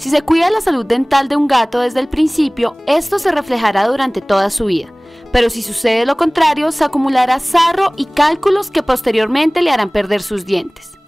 Si se cuida la salud dental de un gato desde el principio, esto se reflejará durante toda su vida. Pero si sucede lo contrario, se acumulará sarro y cálculos que posteriormente le harán perder sus dientes.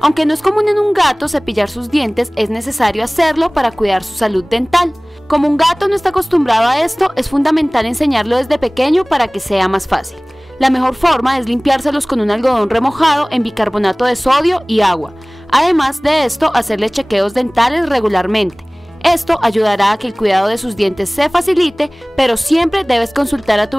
Aunque no es común en un gato cepillar sus dientes, es necesario hacerlo para cuidar su salud dental. Como un gato no está acostumbrado a esto, es fundamental enseñarlo desde pequeño para que sea más fácil. La mejor forma es limpiárselos con un algodón remojado en bicarbonato de sodio y agua. Además de esto, hacerle chequeos dentales regularmente. Esto ayudará a que el cuidado de sus dientes se facilite, pero siempre debes consultar a tu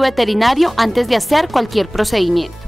veterinario antes de hacer cualquier procedimiento.